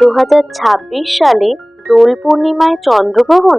দু হাজার ছাব্বিশ সালে দোল পূর্ণিমায় চন্দ্রগ্রহণ।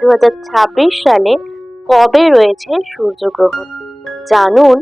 দু হাজার ছাব্বিশ সালে কবে রয়েছে সূর্যগ্রহণ? জানুন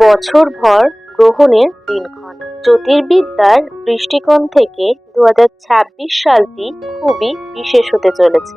বছরভর গ্রহণের দিনক্ষণ। জ্যোতির্বিদ্যার দৃষ্টিকোণ থেকে দু হাজার ছাব্বিশ সালটি খুবই বিশেষ হতে চলেছে।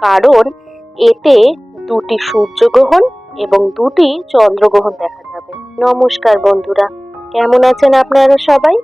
কারণ এতে দুটি সূর্যগ্রহণ এবং দুটি চন্দ্রগ্রহণ দেখা যাবে। নমস্কার বন্ধুরা, কেমন আছেন আপনারা সবাই?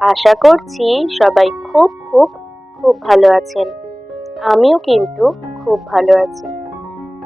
আশা করছি সবাই খুব খুব খুব ভালো আছেন। আমিও কিন্তু খুব ভালো আছি।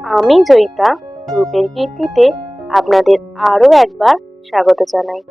আমি জয়িতা, রূপের কীর্তিতে আপনাদের আরও একবার স্বাগত জানাই।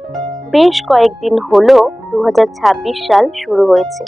বেশ কয়েকদিন হলো দু হাজার ছাব্বিশ সাল শুরু হয়েছে।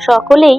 সকলেই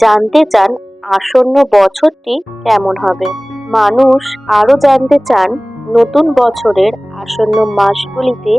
জানতে চান আসন্ন বছরটি কেমন হবে। মানুষ আরও জানতে চান নতুন বছরের আসন্ন মাসগুলিতে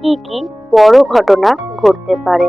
কি কি বড় ঘটনা ঘটতে পারে।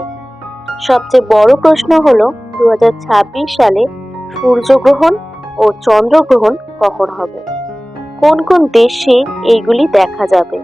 সবচেয়ে বড় প্রশ্ন হলো দু হাজার ছাব্বিশ সালে সূর্যগ্রহণ ও চন্দ্রগ্রহণ কখন হবে? কোন কোন দেশে এইগুলি দেখা যাবে?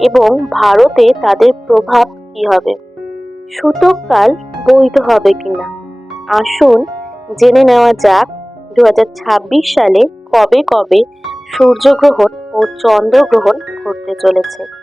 এবং ভারতে তাদের প্রভাব কি হবে? সূতককাল বৈধ হবে কিনা? আসুন জেনে নেওয়া যাক দু হাজার ছাব্বিশ সালে কবে কবে সূর্যগ্রহণ ও চন্দ্রগ্রহণ ঘটতে চলেছে।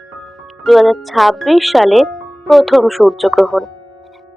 দু হাজার ছাব্বিশ সালে প্রথম সূর্যগ্রহণ।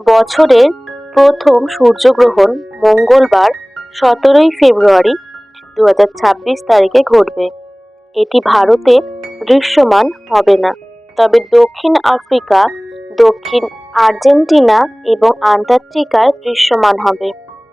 বছরের প্রথম সূর্যগ্রহণ মঙ্গলবার, সতেরোই ফেব্রুয়ারি দু হাজার ছাব্বিশ তারিখে ঘটবে। এটি ভারতে দৃশ্যমান হবে না। তবে দক্ষিণ আফ্রিকা, দক্ষিণ আর্জেন্টিনা এবং আন্টার্কটিকায় দৃশ্যমান হবে।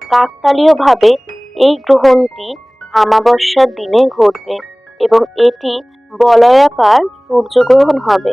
কাকতালীয়ভাবে এই গ্রহণটি আমাবস্যার দিনে ঘটবে এবং এটি বলয়াকার সূর্যগ্রহণ হবে।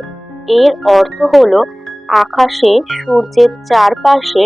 এর অর্থ হলো, আকাশে সূর্যের চারপাশে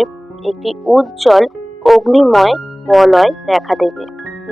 একটি উজ্জ্বল অগ্নিময় বলয় দেখা দেবে,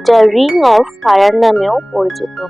যা রিং অফ ফায়ার নামেও পরিচিত।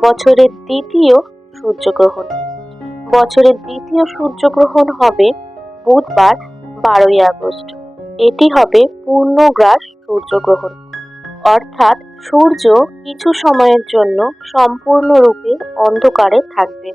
বছরের দ্বিতীয় সূর্যগ্রহণ। বছরের দ্বিতীয় সূর্যগ্রহণ হবে বুধবার, বারোই আগস্ট। এটি হবে পূর্ণগ্রাস সূর্যগ্রহণ। অর্থাৎ সূর্য কিছু সময়ের জন্য সম্পূর্ণরূপে অন্ধকারে থাকবে।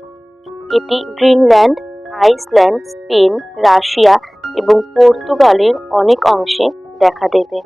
এটি গ্রিনল্যান্ড, আইসল্যান্ড, স্পেন, রাশিয়া এবং পর্তুগালের অনেক অংশে দেখা দেবে।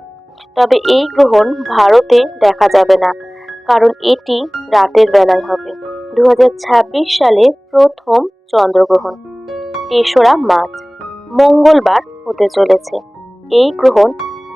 তবে এই গ্রহণ ভারতে দেখা যাবে না, কারণ এটি রাতের বেলায় হবে। দু হাজার ছাব্বিশ সালে প্রথম চন্দ্রগ্রহণ, তেসরা মার্চ, মঙ্গলবার হতে চলেছে। এই গ্রহণ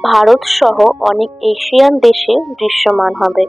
ভারত সহ অনেক এশিয়ান দেশে দৃশ্যমান হবে।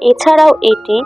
এছাড়াও এটি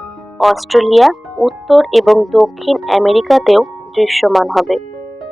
অস্ট্রেলিয়া, উত্তর এবং দক্ষিণ আমেরিকাতেও দৃশ্যমান হবে।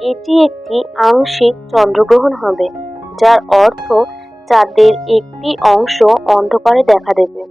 এটি একটি আংশিক চন্দ্রগ্রহণ হবে, যার অর্থ চাঁদের একটি অংশ অন্ধকারে দেখা দেবে।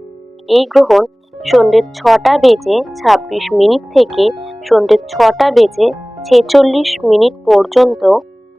এই গ্রহণ সন্ধ্যে ছটা বেজে ছাব্বিশ মিনিট থেকে সন্ধ্যে ছটা বেজে ছেচল্লিশ মিনিট পর্যন্ত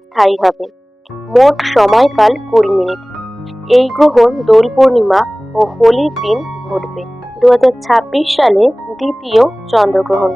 স্থায়ী হবে। মোট সময়কাল কুড়ি মিনিট। এই গ্রহণ দোল পূর্ণিমা ও হোলির দিন ঘটবে। দু হাজার ছাব্বিশ সালে দ্বিতীয় চন্দ্রগ্রহণ।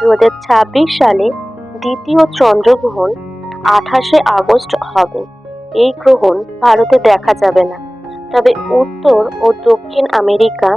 দু হাজার ছাব্বিশ সালে দ্বিতীয় চন্দ্রগ্রহণ আঠাশে আগস্ট হবে। এই গ্রহণ ভারতে দেখা যাবে না। তবে উত্তর ও দক্ষিণ আমেরিকা,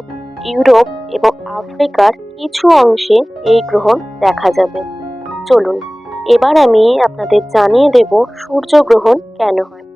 ইউরোপ এবং আফ্রিকার কিছু অংশে এই গ্রহণ দেখা যাবে। চলুন, এবার আমি আপনাদের জানিয়ে দেব সূর্যগ্রহণ কেন হয়।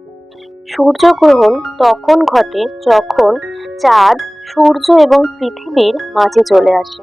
সূর্যগ্রহণ তখন ঘটে যখন চাঁদ, সূর্য এবং পৃথিবীর মাঝে চলে আসে।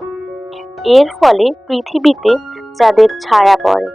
এর ফলে পৃথিবীতে চাঁদের ছায়া পড়ে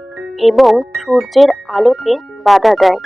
এবং সূর্যের আলোকে বাধা দেয়।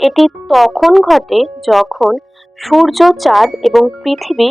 এটি তখন ঘটে যখন সূর্য, চাঁদ এবং পৃথিবী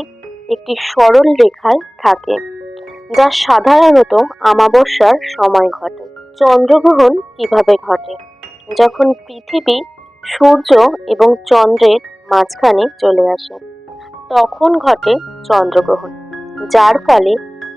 একটি সরল রেখায় থাকে, যা সাধারণত আমাবস্যার সময় ঘটে। চন্দ্রগ্রহণ কীভাবে ঘটে? যখন পৃথিবী সূর্য এবং চন্দ্রের মাঝখানে চলে আসে। তখন ঘটে চন্দ্রগ্রহণ, যার ফলে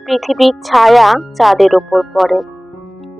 পৃথিবীর ছায়া চাঁদের ওপর পড়ে।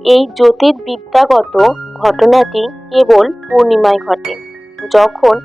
এই জ্যোতির্বিদ্যাগত ঘটনাটি কেবল পূর্ণিমায় ঘটে, যখন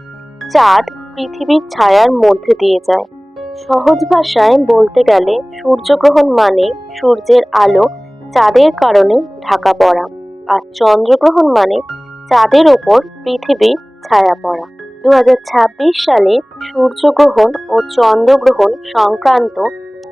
চাঁদ পৃথিবীর ছায়ার মধ্যে দিয়ে যায়। সহজ ভাষায় বলতে গেলে, সূর্যগ্রহণ মানে সূর্যের আলো চাঁদের কারণে ঢাকা পড়া, আর চন্দ্রগ্রহণ মানে চাঁদের ওপর পৃথিবীর ছায়া পড়া। দু হাজার ছাব্বিশ সালে সূর্যগ্রহণ ও চন্দ্রগ্রহণ সংক্রান্ত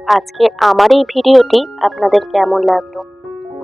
আজকে আমার এই ভিডিওটি আপনাদের কেমন লাগল?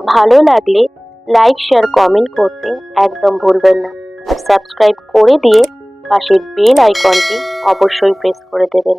ভালো লাগলে লাইক, শেয়ার, কমেন্ট করতে একদম ভুলবেন না। আর সাবস্ক্রাইব করে দিয়ে পাশের বেল আইকনটি অবশ্যই প্রেস করে দেবেন।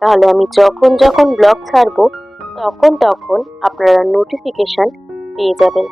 তাহলে আমি যখন যখন ব্লগ ছাড়বো, তখন তখন আপনারা নোটিফিকেশন পেয়ে যাবেন।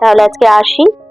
তাহলে আজকে আসি।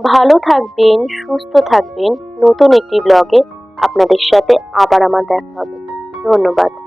ভালো থাকবেন সুস্থ থাকবেন। নতুন একটি ব্লগে আপনাদের সাথে আবার আমার দেখা হবে। ধন্যবাদ।